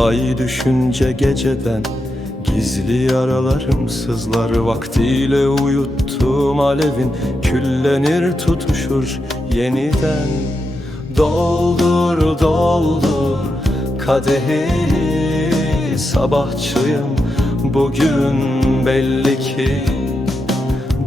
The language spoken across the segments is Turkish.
Ay düşünce geceden Gizli yaralarım sızlar. Vaktiyle uyuttuğum alevin Küllenir tutuşur yeniden. Doldur doldur kadehi Sabahçıyım bugün belli ki.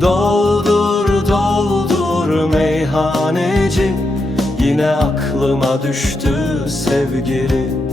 Doldur doldur meyhaneci Yine aklıma düştü sevgili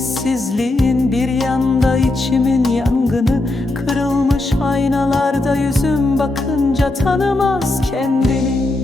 sessizliğin Bir yanda içimin yangını Kırılmış aynalarda yüzüm bakınca tanımaz kendini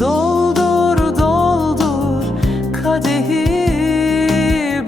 Doldur doldur kadehi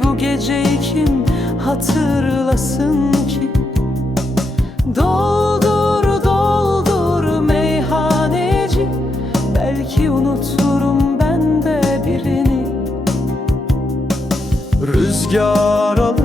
Bu geceyi kim hatırlasın ki Rüzgar alır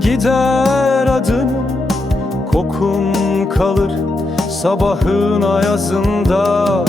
gider adını Kokun kalır sabahın ayazında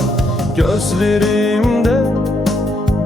Gözlerimde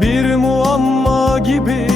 bir muamma gibi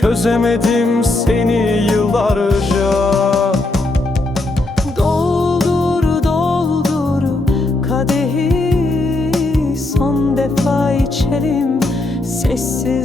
Çözemedim seni yıllarca. Doldur doldur kadehi son defa içelim sessizliğe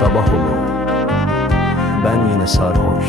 Sabah olur. Ben yine sarhoş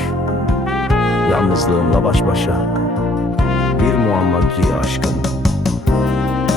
Yalnızlığımla baş başa. Bir muamma ki aşkım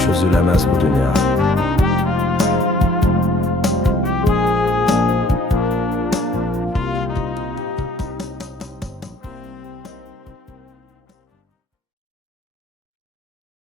Çözülemez bu dünya